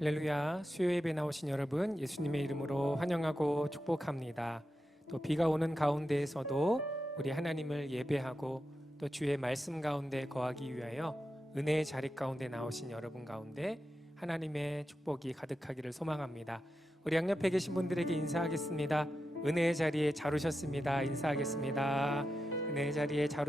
할렐루야 수요 예배 나오신 여러분 예수님의 이름으로 환영하고 축복합니다. 또 비가 오는 가운데에서도 우리 하나님을 예배하고 또 주의 말씀 가운데 거하기 위하여 은혜의 자리 가운데 나오신 여러분 가운데 하나님의 축복이 가득하기를 소망합니다. 우리 양옆에 계신 분들에게 인사하겠습니다. 은혜의 자리에 잘 오셨습니다. 인사하겠습니다. 은혜의 자리에 잘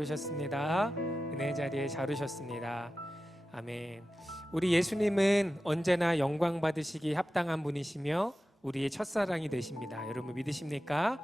오셨습니다. 은혜의 자리에 잘 오셨습니다. 아멘. 우리 예수님은 언제나 영광 받으시기 합당한 분이시며 우리의 첫사랑이 되십니다. 여러분 믿으십니까?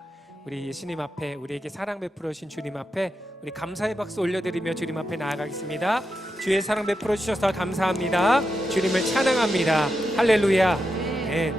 우리 예수님 앞에 우리에게 사랑 베풀어 주신 주님 앞에 우리 감사의 박수 올려드리며 주님 앞에 나아가겠습니다. 주의 사랑 베풀어 주셔서 감사합니다. 주님을 찬양합니다. 할렐루야. 아멘.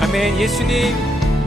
아멘. 예수님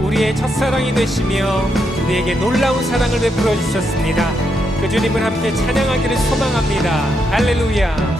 우리의 첫사랑이 되시며 우리에게 놀라운 사랑을 베풀어 주셨습니다. 그 주님을 함께 찬양하기를 소망합니다. 할렐루야.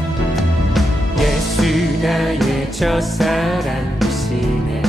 예수 나의 첫사랑 되시네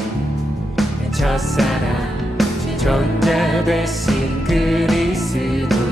내 첫사랑 존재 되신 그리스도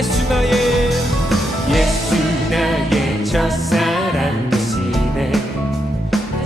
예수 나의 예수 나의 첫사랑 되시네.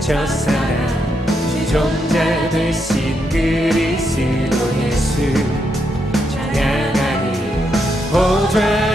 첫사랑 주종자 되신 그리스도 예수. 찬양하니 보좌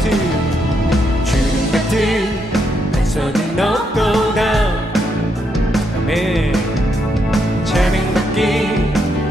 주님 같은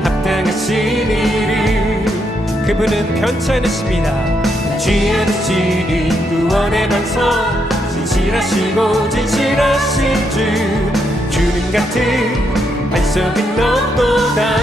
합당하신 이름. 그분은 편치 않으십니다. 취하시는 구원의 방송 진실하시고 진실하신 주 주님 같은 반석은 없도다.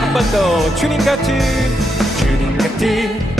한 번 더 주님 같은 주님 같은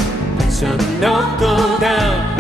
반석은 없도다.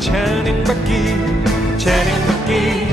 찬양받기 찬양받기.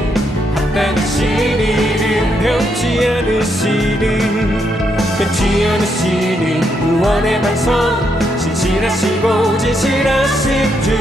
합당하신 이름 변치 않으시는 변치 않으시는 구원의 반성 진실하시고 진실하신 주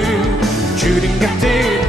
주님 같은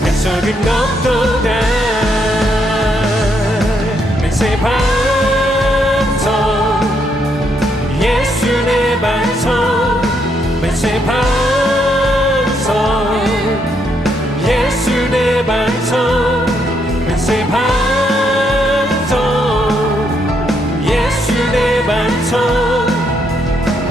반석은 없도다. 맹세 반.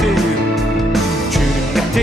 같은 주님 같은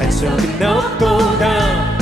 반석은 없도다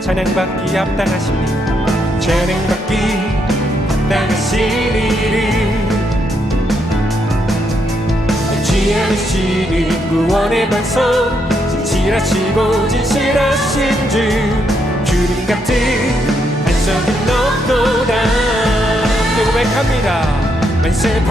찬양받기 합당하십니다 찬양받기 합당하시니를 잊지 않으시는 구원의 반석 진실하시고 진실하신 주 주님 같은 반석은 또 고백합니다 만세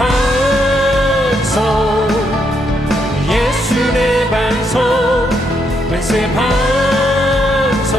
반석 반석 만세 반석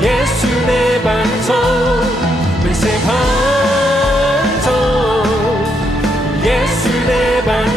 예수 내 반석 만세 반석 예수 내 반석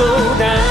없도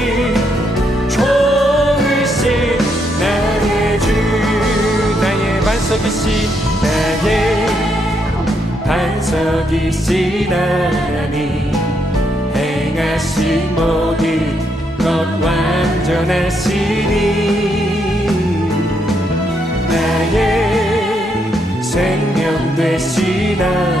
생명 되신 하나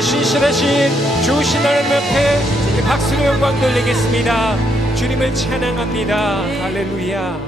신실하신 좋으신 하나님 앞에 이 박수로 영광 돌리겠습니다. 주님을 찬양합니다. 할렐루야.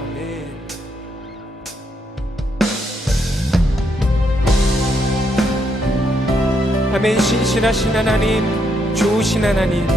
아멘 아멘. 신실하신 하나님 좋으신 하나님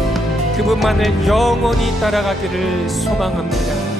그분만을 영원히 따라가기를 소망합니다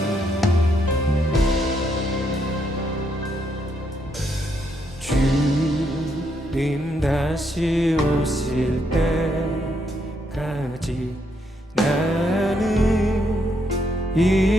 주님 다시 오실 때까지 나는 이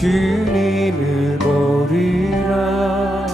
주님을 보리라.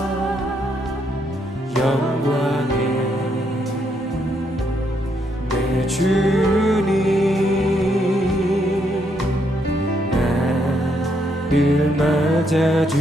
영광의 내 주님 나를 맞아주시리.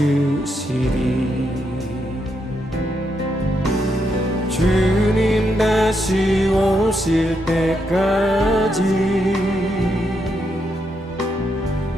주님 다시 오실 때까지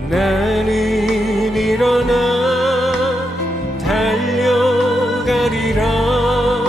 일어나 달려가리라.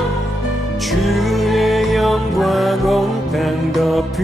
주의 영광 온 땅 덮을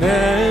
때나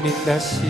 주님 다시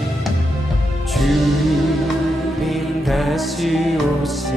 주님 다시 오실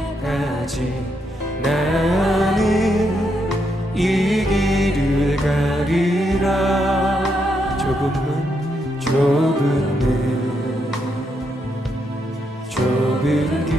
때까지 나는 이 길을 가리라. 좁은 문 좁은 길.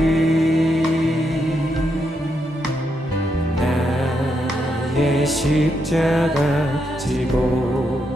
나의 십자가 지고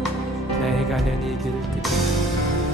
가는 이길 끝에.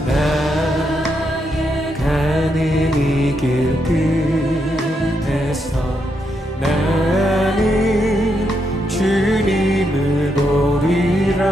나 가는 이길 끝에서 나는 주님을 보리라.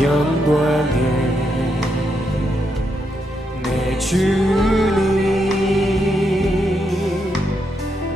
영광의 내 주님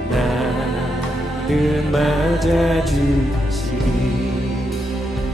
나를 맞아주시리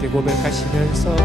이렇게 고백하시면서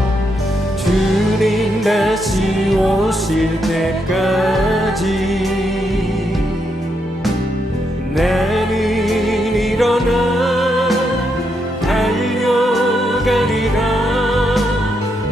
주님 다시 오실 때까지 나는 일어나 달려가리라.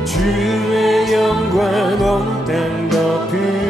주의 영광 온땅 덮을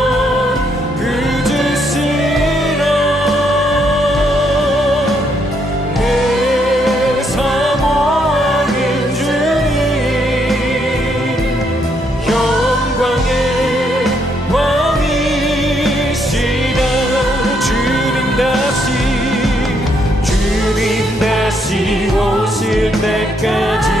다시 오실 때까지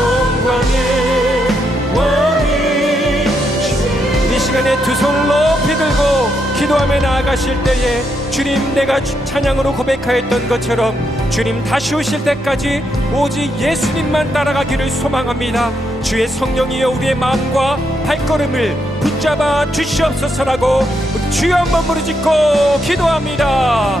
두 손을 높이 들고 기도하며 나아가실 때에 주님 내가 주- 찬양으로 고백하였던 것처럼 주님 다시 오실 때까지 오직 예수님만 따라가기를 소망합니다. 주의 성령이여 우리의 마음과 발걸음을 붙잡아 주시옵소서라고 주여 한번 부르짖고 기도합니다.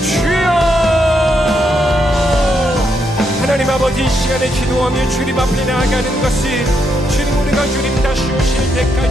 주여! 하나님 아버지 이 시간에 기도하며 주님 앞에 나아가는 것이 주님 우리가 주님 다시 오실 때까지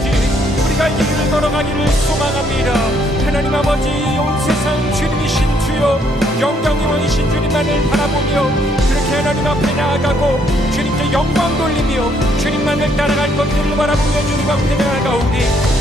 바라보며 그렇게 하나님 앞에 나아가고 주님께 영광 돌리며 주님만을 따라갈 것들을 바라보며 주님 앞에 나아가오니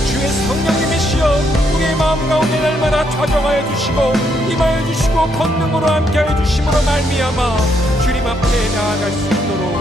주의 성령님이시여 우리의 마음 가운데 날마다 좌정하여 주시고 임하여 주시고 권능으로 함께하여 주심으로 말미암아 주님 앞에 나아갈 수 있도록